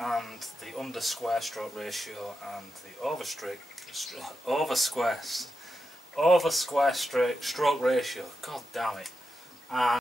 and the under square stroke ratio and the over stroke over square over square stroke stroke ratio. God damn it! And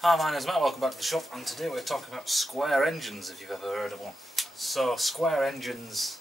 Hi, my name is Matt, welcome back to the shop and today we're talking about square engines if you've ever heard of one. So square engines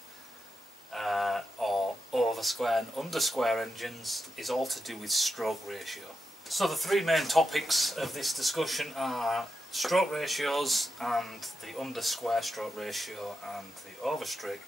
uh, or over square and under square engines is all to do with stroke ratio. So the three main topics of this discussion are stroke ratios and the under square stroke ratio and the over stroke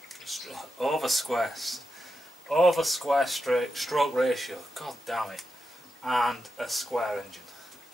over square over square stroke stroke ratio. God damn it! And a square engine.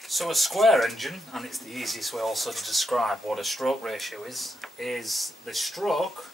So a square engine, and it's the easiest way also to describe what a stroke ratio is, is the stroke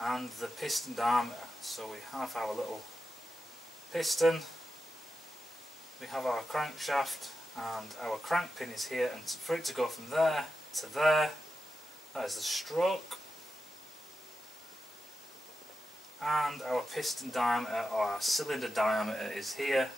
and the piston diameter. So we have our little piston, we have our crankshaft, and our crank pin is here, and for it to go from there to there, that is the stroke. And our piston diameter, or our cylinder diameter is here,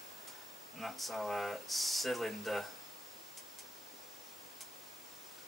and that's our cylinder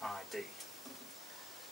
ID.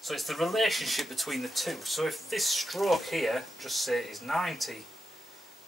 So it's the relationship between the two. So if this stroke here, just say is 90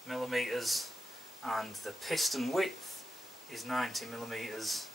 millimeters and the piston width is 90 millimeters,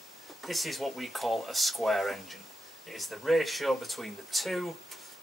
this is what we call a square engine. It is the ratio between the two,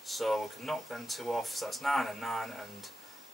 so we can knock them two off, so that's 9 and 9, and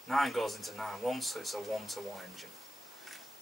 9 goes into 9 once, so it's a 1 to 1 engine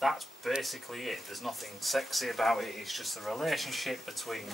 that's basically it. There's nothing sexy about it, it's just the relationship between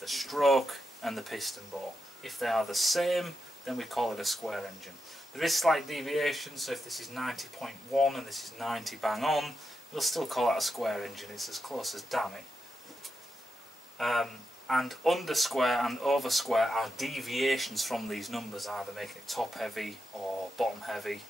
the stroke and the piston bore. If they are the same, then we call it a square engine. There is slight deviation, so if this is 90.1 and this is 90 bang on, we'll still call that a square engine, it's as close as damn it. Um, and under square and over square are deviations from these numbers, either making it top heavy or bottom heavy,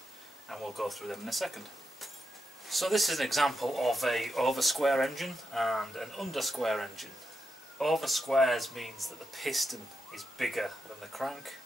and we'll go through them in a second. So this is an example of a over square engine and an under square engine. Over squares means that the piston is bigger than the crank,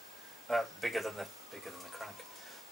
uh, bigger than the bigger than the crank.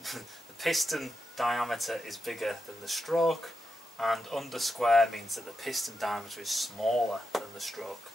the piston diameter is bigger than the stroke, and under square means that the piston diameter is smaller than the stroke.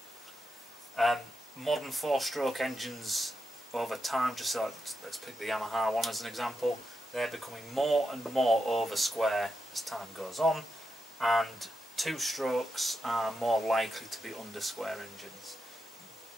Um, modern four-stroke engines over time, just like, let's pick the Yamaha one as an example, they're becoming more and more over square as time goes on and two strokes are more likely to be under square engines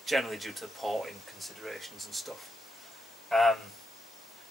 generally due to porting considerations and stuff. Um,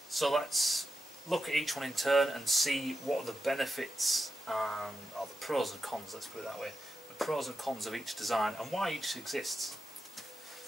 so let's look at each one in turn and see what are the benefits and, or the pros and cons, let's put it that way, the pros and cons of each design and why each exists.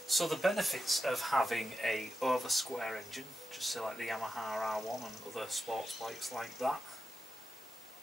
So the benefits of having a over square engine, just say like the Yamaha R1 and other sports bikes like that,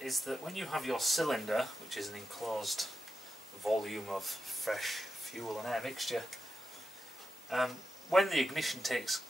is that when you have your cylinder, which is an enclosed volume of fresh fuel and air mixture, um, when the ignition takes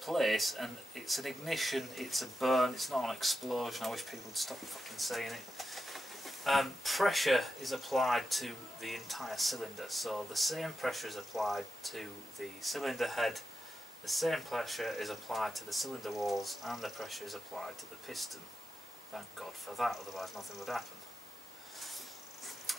place, and it's an ignition, it's a burn, it's not an explosion, I wish people would stop fucking saying it, um, pressure is applied to the entire cylinder, so the same pressure is applied to the cylinder head, the same pressure is applied to the cylinder walls, and the pressure is applied to the piston. Thank God for that, otherwise nothing would happen.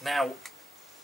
Now,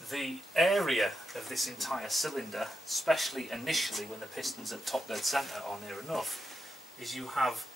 the area of this entire cylinder, especially initially when the piston's at top dead centre or near enough, is you have,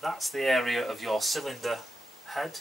that's the area of your cylinder head,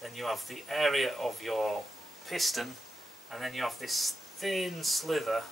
then you have the area of your piston and then you have this thin slither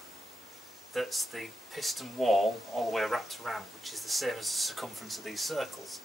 that's the piston wall all the way wrapped around which is the same as the circumference of these circles.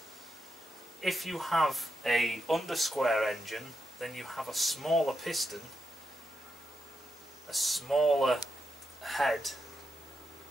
If you have a under square engine then you have a smaller piston, a smaller head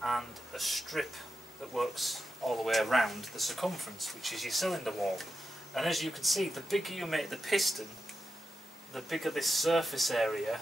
and a strip that works all the way around the circumference which is your cylinder wall. And as you can see, the bigger you make the piston, the bigger this surface area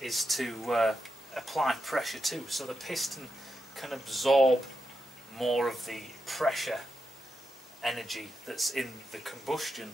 is to uh, apply pressure to. So the piston can absorb more of the pressure energy that's in the combustion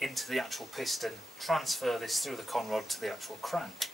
into the actual piston, transfer this through the conrod to the actual crank.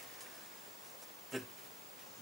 The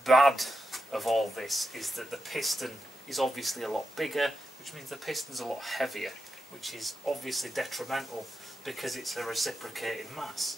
bad of all this is that the piston is obviously a lot bigger, which means the piston's a lot heavier which is obviously detrimental because it's a reciprocating mass.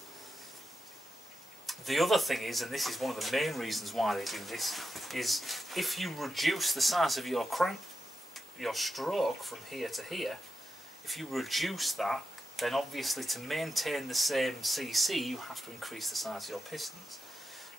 The other thing is, and this is one of the main reasons why they do this, is if you reduce the size of your crank, your stroke from here to here, if you reduce that, then obviously to maintain the same CC you have to increase the size of your pistons.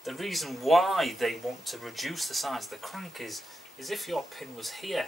The reason why they want to reduce the size of the crank is, is if your pin was here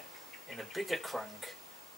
in a bigger crank,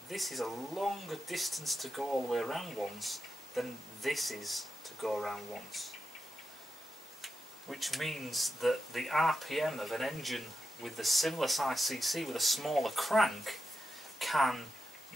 this is a longer distance to go all the way around once than this is to go around once. Which means that the RPM of an engine with the similar size CC with a smaller crank can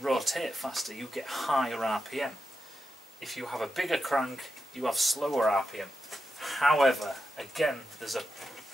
rotate faster, you get higher RPM. If you have a bigger crank, you have slower RPM. However, again, there's a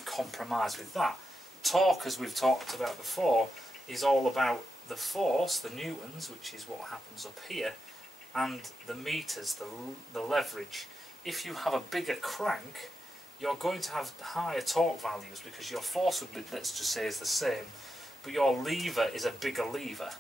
compromise with that. Torque, as we've talked about before, is all about the force, the newtons, which is what happens up here, and the meters, the, the leverage. If you have a bigger crank, you're going to have higher torque values because your force would be, let's just say, is the same, but your lever is a bigger lever.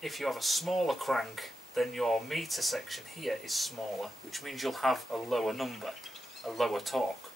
If you have a smaller crank, then your meter section here is smaller, which means you'll have a lower number, a lower torque.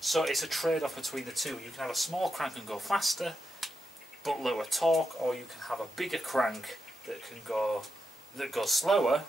So it's a trade-off between the two. You can have a small crank and go faster, but lower torque, or you can have a bigger crank that can go that goes slower,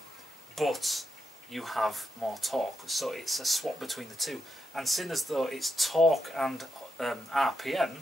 but you have more torque. So it's a swap between the two. And seeing as though it's torque and um, RPM,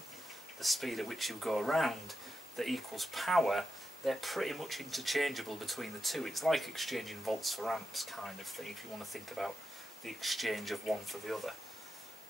the speed at which you go around, that equals power, they're pretty much interchangeable between the two. It's like exchanging volts for amps kind of thing, if you want to think about the exchange of one for the other.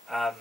Um,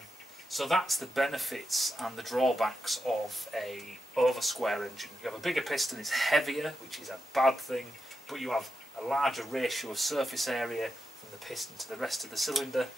so that's the benefits and the drawbacks of a over square engine. You have a bigger piston, it's heavier, which is a bad thing, but you have a larger ratio of surface area from the piston to the rest of the cylinder,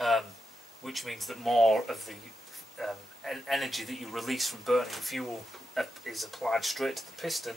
um, which means that more of the um, en energy that you release from burning fuel is applied straight to the piston.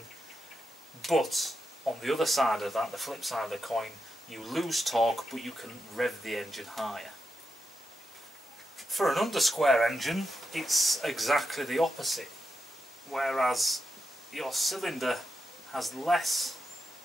But on the other side of that, the flip side of the coin, you lose torque, but you can rev the engine higher. For an undersquare engine, it's exactly the opposite. Whereas your cylinder has less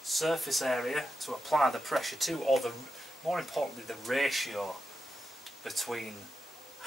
surface area to apply the pressure to, or the more importantly, the ratio between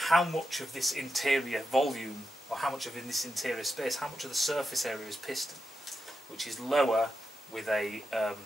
how much of this interior volume or how much of in this interior space, how much of the surface area is piston, which is lower with a um,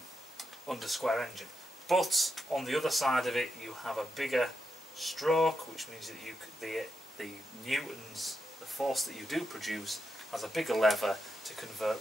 under square engine. But on the other side of it, you have a bigger stroke, which means that you the the newtons, the force that you do produce, has a bigger lever to convert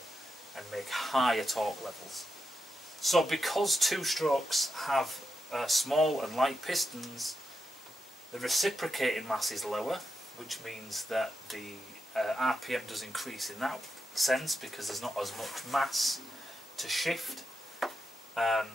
and make higher torque levels. So because two strokes have uh, small and light pistons, the reciprocating mass is lower, which means that the uh, RPM does increase in that sense because there's not as much mass to shift. Um,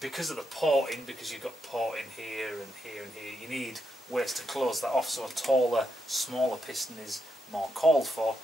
because of the porting, because you've got porting here and here and here, you need ways to close that off so a taller, smaller piston is more called for.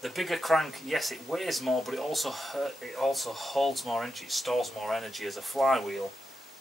The bigger crank, yes, it weighs more, but it also it also holds more energy, it stores more energy as a flywheel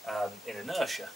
um, in inertia.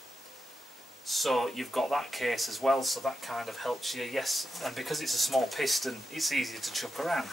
So you've got that case as well, so that kind of helps you, yes, and because it's a small piston, it's easier to chuck around.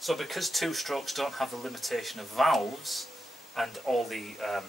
So because two strokes don't have the limitation of valves, and all the um,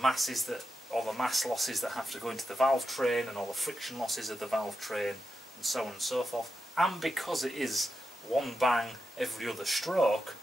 masses that, all the mass losses that have to go into the valve train, and all the friction losses of the valve train, and so on and so forth, and because it is one bang every other stroke,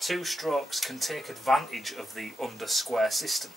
two strokes can take advantage of the under square system.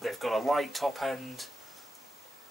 They've got a light top end,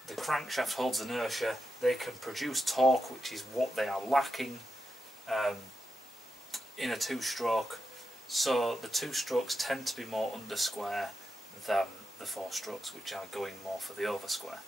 the crankshaft holds inertia, they can produce torque, which is what they are lacking um, in a two-stroke. So the two strokes tend to be more under square than the four strokes, which are going more for the over square.